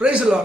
பிரைசலா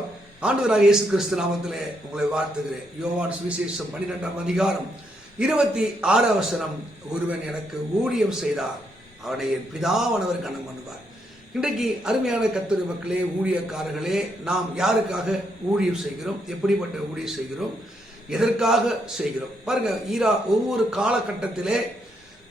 ஆண்டவராக இயேசு கிறிஸ்து நாமத்திலே உங்களை வாழ்த்துகிறேன். யோவான் சுவிசேஷம் பன்னிரெண்டாம் அதிகாரம் இருபத்தி ஆறு வசனம். ஒருவன் எனக்கு ஊழியம் செய்தார். அவனை என் பிதாவானவர் கண்ணம் பண்ணுவார். இன்றைக்கு அருமையான கத்தரி மக்களே ஊழியக்காரர்களே நாம் யாருக்காக ஊழியம் செய்கிறோம்? எப்படிப்பட்ட ஊழியம் செய்கிறோம்? எதற்காக செய்கிறோம்? பாருங்க ஈரா ஒவ்வொரு காலகட்டத்திலே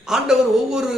ஆண்டவர் ஒவ்வொரு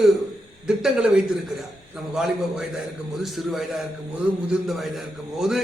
திட்டங்களை வைத்திருக்கிறார். நம்ம வாலிப வயதா இருக்கும்போது சிறு வயதா இருக்கும்போது முதிர்ந்த வயதா இருக்கும்போது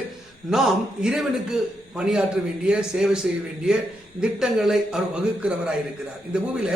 நாம் இறைவனுக்கு பணியாற்ற வேண்டிய சேவை செய்ய வேண்டிய திட்டங்களை அவர் வகுக்கிறவராய் இருக்கிறார் இந்த பூமியில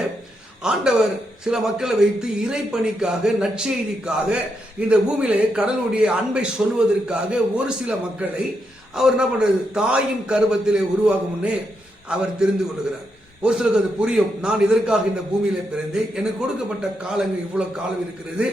ஆண்டவர் சில மக்களை வைத்து இறை பணிக்காக நற்செய்திக்காக இந்த பூமியிலே கடலுடைய அன்பை சொல்வதற்காக ஒரு சில மக்களை அவர் என்ன பண்றது தாயின் கருவத்திலே உருவாகும் முன்னே அவர் தெரிந்து கொள்கிறார். ஒரு சிலருக்கு அது புரியும். நான் இதற்காக இந்த பூமியில பிறந்தேன்? எனக்கு கொடுக்கப்பட்ட காலங்கள் இவ்வளவு காலம் இருக்கிறது.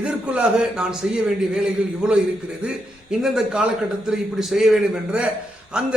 இதற்குள்ளாக நான் செய்ய வேண்டிய வேலைகள் இவ்வளவு இருக்கிறது. இந்தந்த காலகட்டத்தில் இப்படி செய்ய வேண்டும் என்ற அந்த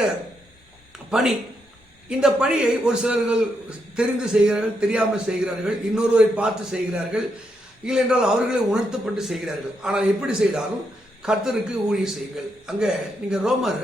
பணி. இந்த பணியை ஒரு சிலர்கள் தெரிந்து செய்கிறார்கள் தெரியாமல் செய்கிறார்கள் இன்னொருவரை பார்த்து செய்கிறார்கள். இல்லை என்றால் அவர்களை உணர்த்தப்பட்டு செய்கிறார்கள். ஆனால் எப்படி செய்தாலும் கர்த்தருக்கு ஊழியர் செய்யுங்கள். அங்கே நீங்கள் ரோமர்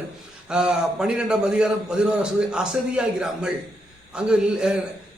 பன்னிரெண்டாம் அதிகாரம் பதினோரு அசதியாகிறாமல் அங்க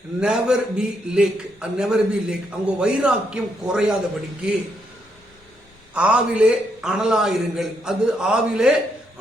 never be lack never be lack அவங்க வைராக்கியம் குறையாதபடிக்கு ஆவிலே அனலாயிருங்கள். அது ஆவிலே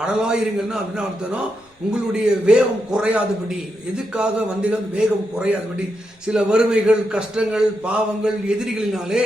அனலாயிருங்கள்னு அப்படின்னா அர்த்தம் உங்களுடைய வேகம் குறையாதபடி எதுக்காக வந்தீங்க வேகம் குறையாதபடி சில வறுமைகள் கஷ்டங்கள் பாவங்கள் எதிரிகளினாலே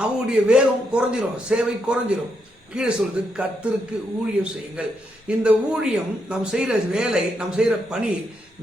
அவங்களுடைய வேகம் குறைஞ்சிரும் சேவை குறைஞ்சிரும். கீழே சொல்றது கத்திற்கு ஊழியம் செய்யுங்கள். இந்த ஊழியம் நாம் செய்யற வேலை நாம் செய்யற பணி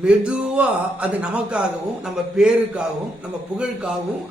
மெதுவா அது நமக்காகவும் நம்ம பேருக்காகவும் நம்ம புகழுக்காகவும்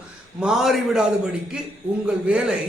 மாறிவிடாதபடிக்கு உங்கள் வேலை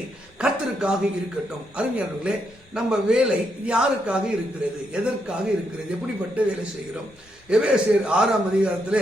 கத்திற்காக இருக்கட்டும். அருமையானவர்களே நம்ம வேலை யாருக்காக இருக்கிறது? எதற்காக இருக்கிறது? எப்படிப்பட்ட வேலை செய்கிறோம்? எவேசியர் ஆறாம் அதிகாரத்தில்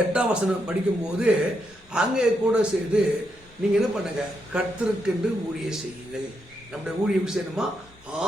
எட்டாம் வசனம் படிக்கும்போது அங்கே கூட செய்து நீங்க என்ன பண்ணுங்க? கத்திருக்கென்று ஊழிய செய்யுங்கள். நம்முடைய ஊழியம் செய்யணுமா?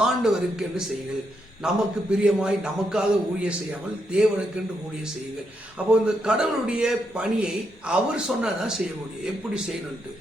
ஆண்டவருக்கு என்று செய்யுங்கள். நமக்கு பிரியமாய் நமக்காக ஊழியம் செய்யாமல் தேவனுக்கென்று ஊழியம் செய்யுங்கள். அப்போ இந்த கடவுளுடைய பணியை அவர் சொன்னாதான் செய்ய முடியும். எப்படி செய்யணும்ட்டு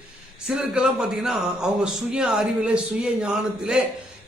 சிலருக்கெல்லாம் பார்த்தீங்கன்னா அவங்க சுய அறிவில சுய ஞானத்திலே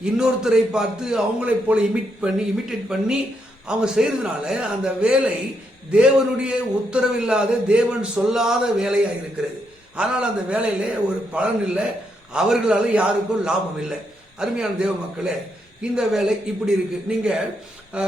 இன்னொருத்தரை பார்த்து அவங்களை போல இமிட் பண்ணி இமிட்டேட் பண்ணி அவங்க செய்யறதுனால அந்த வேலை தேவனுடைய உத்தரவில்லாத தேவன் சொல்லாத வேலையாக இருக்கிறது. ஆனால் அந்த வேலையில ஒரு பலன் இல்லை. அவர்களால் யாருக்கும் லாபம் இல்லை. அருமையான தேவ மக்களே இந்த வேலை இப்படி இருக்கு. நீங்க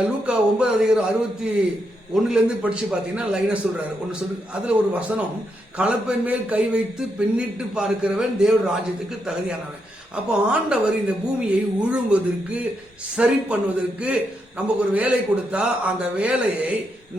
லூக்கா ஒன்பது அதிகாரம் அறுபத்தி ஒண்ணுல இருந்து படிச்சு பாத்தீங்கன்னா லைனா சொல்றாரு. ஒன்னு சொல்லு அதுல ஒரு வசனம் கலப்பெண் மேல் கை வைத்து பெண்ணிட்டு பார்க்கிறவன் தேவ ராஜ்யத்துக்கு தகுதியானவன். அப்போ ஆண்டவர் இந்த பூமியை உழுங்குவதற்கு சரி பண்ணுவதற்கு நமக்கு ஒரு வேலை கொடுத்தா அந்த வேலையை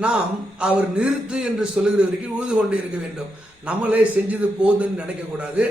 நாம் அவர் நிறுத்து என்று சொல்லுகிற வரைக்கும் உழுது கொண்டே இருக்க வேண்டும். நம்மளே செஞ்சது போதுன்னு நினைக்க கூடாது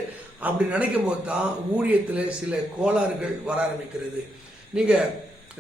அப்படி நினைக்கும் போது தான் ஊழியத்தில் சில கோளாறுகள் வர ஆரம்பிக்கிறது. நீங்க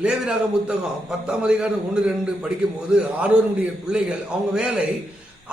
லேவிராக புத்தகம் பத்தாம் அதிகாரம் ஒன்று ரெண்டு படிக்கும்போது ஆரோனுடைய பிள்ளைகள் அவங்க வேலை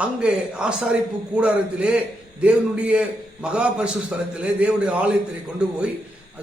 அங்கே ஆசாரிப்பு கூடாரத்திலே தேவனுடைய மகா ஸ்தலத்திலே தேவனுடைய ஆலயத்திலே கொண்டு போய்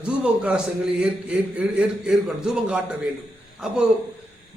தூப கலசங்களை ஏற்கொண்டு தூபம் காட்ட வேண்டும். அப்போ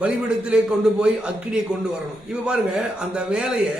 பலிபிடத்திலே கொண்டு போய் அக்கினியை கொண்டு வரணும். இப்ப பாருங்க அந்த வேலையை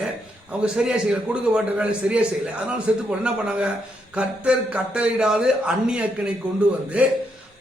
அவங்க சரியா செய்யல கொடுக்கப்பட்ட வேலை சரியா செய்யல. அதனால செத்து போன என்ன பண்ணாங்க? கத்தர் கட்டளையிடாது அந்நிய அக்கினை கொண்டு வந்து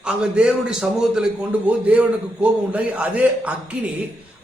அங்க தேவனுடைய சமூகத்தில் கொண்டு போய் தேவனுக்கு கோபம் உண்டாகி அதே அக்கினி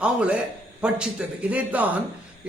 அவங்கள பட்சித்தது. இதைத்தான்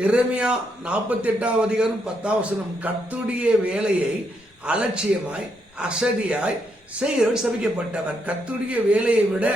எரமியா நாற்பத்தி எட்டாவது அதிகாரம் பத்தாம் வசனம் கத்துடைய வேலையை அலட்சியமாய் அசதியாய் செய்கிறவர் சபிக்கப்பட்டவர் கத்துடைய வேலையை விட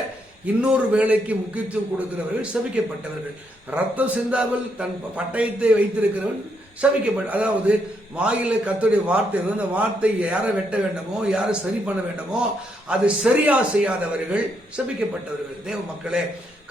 இன்னொரு வேலைக்கு முக்கியத்துவம் கொடுக்கிறவர்கள் சபிக்கப்பட்டவர்கள். ரத்தம் சிந்தாமல் தன் பட்டயத்தை வைத்திருக்கிறவன் சபிக்கப்படும் அதாவது வாயில கத்துடைய வார்த்தை அந்த வார்த்தை யாரை வெட்ட வேண்டுமோ யாரை சரி பண்ண வேண்டுமோ அது சரியா செய்யாதவர்கள் சபிக்கப்பட்டவர்கள். தேவ மக்களே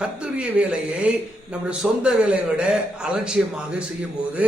கத்துடைய வேலையை நம்முடைய சொந்த வேலையை விட அலட்சியமாக செய்யும் போது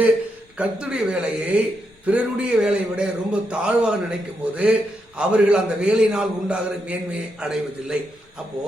கத்துடைய வேலையை பிறருடைய வேலையை விட ரொம்ப தாழ்வாக நினைக்கும் போது அவர்கள் அந்த வேலையினால் உண்டாகிற மேன்மையை அடைவதில்லை. அப்போ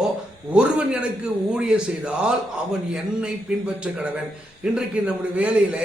ஒருவன் எனக்கு ஊழியர் செய்தால் அவன் என்னை பின்பற்ற கடவன். இன்றைக்கு நம்முடைய வேலையில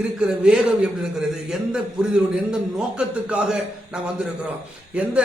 இருக்கிற வேகம் எப்படி இருக்கிறது? எந்த புரிதலோடு எந்த நோக்கத்துக்காக நாம் வந்திருக்கிறோம்? எந்த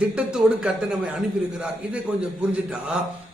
திட்டத்தோடு கத்த நம்மை அனுப்பியிருக்கிறார்? இதை கொஞ்சம் புரிஞ்சுட்டா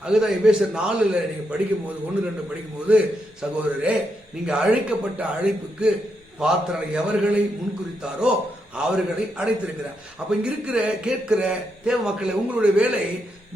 அதுதான் எபேசர் நாலுல நீங்க படிக்கும் போது ஒன்று ரெண்டு படிக்கும் போது சகோதரரே நீங்க அழைக்கப்பட்ட அழைப்புக்கு பாத்திரம் எவர்களை முன்குறித்தாரோ அவர்களை அடைத்திருக்கிறார். அப்ப இங்க இருக்கிற கேட்கிற தேவ மக்களை உங்களுடைய வேலை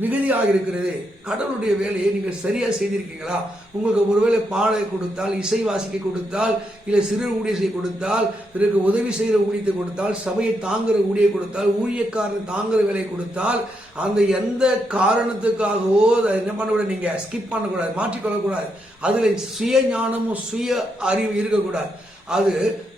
மிகுதியாக இருக்கிறது. கடவுளுடைய வேலையை நீங்கள் சரியா செய்திருக்கீங்களா? உங்களுக்கு ஒருவேளை பாலை கொடுத்தால் இசை வாசிக்க கொடுத்தால் இல்லை சிறு ஊழியத்தை கொடுத்தால் பிறகு உதவி செய்கிற ஊழியத்தை கொடுத்தால் சபையை தாங்குற ஊழியை கொடுத்தால் ஊழியக்காரன் தாங்குற வேலையை கொடுத்தால் அந்த எந்த காரணத்துக்காகவோ அதை என்ன பண்ணக்கூடாது நீங்க ஸ்கிப் பண்ணக்கூடாது மாற்றிக்கொள்ளக்கூடாது. அதுல சுய ஞானமும் சுய அறிவு இருக்கக்கூடாது. அது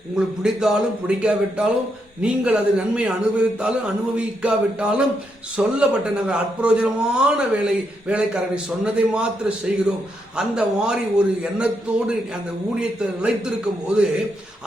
உங்களுக்கு பிடித்தாலும் பிடிக்காவிட்டாலும் நீங்கள் அது நன்மையை அனுபவித்தாலும் அனுபவிக்காவிட்டாலும் சொல்லப்பட்ட நாங்கள் அற்புதமான வேலை வேலைக்காரனை சொன்னதை மாத்திர செய்கிறோம். அந்த மாதிரி ஒரு எண்ணத்தோடு அந்த ஊழியத்தை நிலைத்திருக்கும் போது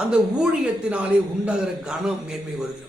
அந்த ஊழியத்தினாலே உண்டாகிற கனம் மேன்மை வருகிறது.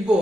இப்போ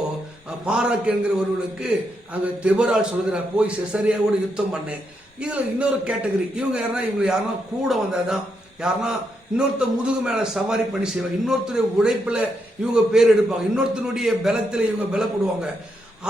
பாராக் என்கிற ஒருவனுக்கு அங்க தெபரால் சொல்கிறார் போய் செசரியாவோட யுத்தம் பண்ணேன் இதுல இன்னொரு கேட்டகரி. இவங்க யாருன்னா இவங்க யாருன்னா கூட வந்தாதான் யாருன்னா இன்னொருத்த முதுகு மேல சவாரி பண்ணி செய்வாங்க. இன்னொருத்தருடைய உழைப்புல இவங்க பேர் எடுப்பாங்க. இன்னொருத்தனுடைய பலத்துல இவங்க பலப்படுவாங்க.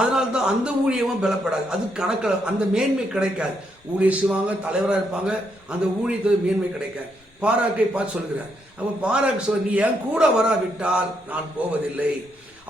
அதனால தான் அந்த ஊழியமும் பலப்படாது. அது கணக்கில் அந்த மேன்மை கிடைக்காது. ஊழியர் செய்வாங்க தலைவராக இருப்பாங்க. அந்த ஊழியத்தில் மேன்மை கிடைக்காது. பாராக்கை பார்த்து சொல்கிறார் அப்போ பாராக்கு சொல் நீ என் கூட வராவிட்டால் நான் போவதில்லை.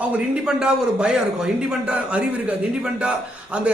அவங்க இண்டிபெண்டாக ஒரு பயம் இருக்கும். இண்டிபெண்டாக அறிவு இருக்காது. இண்டிபெண்டாக அந்த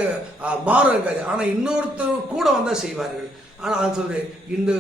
பாரம் இருக்காது. ஆனால் இன்னொருத்தர் கூட வந்தால் செய்வார்கள். ஆனால் அது சொல்றது இந்த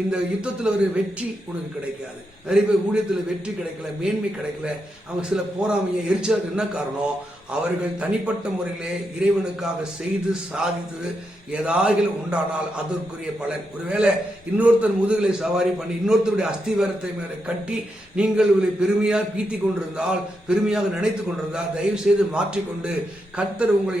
இந்த யுத்தத்தில் ஒரு வெற்றி உனக்கு கிடைக்காது. நிறைய பேர் ஊழியத்தில் வெற்றி கிடைக்கல மேன்மை கிடைக்கல. அவங்க சில போராமையை எரிச்சலுக்கு என்ன காரணம்? அவர்கள் தனிப்பட்ட முறையிலே இறைவனுக்காக செய்து சாதித்து ஏதாவது உண்டானால் அதற்குரிய பலன். ஒருவேளை இன்னொருத்தர் முதுகலை சவாரி பண்ணி இன்னொருத்தருடைய அஸ்திவாரத்தை மேலே கட்டி நீங்கள் உங்களை பெருமையாக பீத்தி கொண்டிருந்தால் பெருமையாக நினைத்து கொண்டிருந்தால் தயவு செய்து மாற்றிக்கொண்டு கத்தர் உங்களை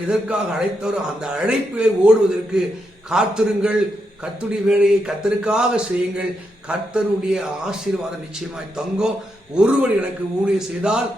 எதற்காக அழைத்தாரோ அந்த அழைப்பிலே ஓடுவதற்கு காத்திருங்கள். கத்துடைய வேலையை கத்தருக்காக செய்யுங்கள். கர்த்தருடைய ஆசீர்வாதம் நிச்சயமாய் தங்கும். ஒருவன் எனக்கு ஊழியம் செய்தால்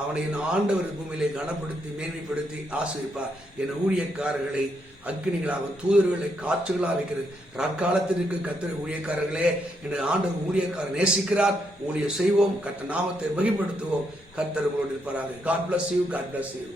அவனை என் ஆண்டவர் பூமியிலே கனப்படுத்தி மேன்மைப்படுத்தி ஆசிரிப்பார் என் ஊழியக்காரர்களை அக்னிகளாக தூதர்களை காற்றுகளாக வைக்கிறது ரக்காலத்திற்கு கத்திர ஊழியக்காரர்களே என் ஆண்டவர் ஊழியக்காரர் நேசிக்கிறார். ஊழியர் செய்வோம். கத்த நாமத்தை மகிப்படுத்துவோம் கத்தர் உங்களோடு இருப்பார்கள் God bless you God bless you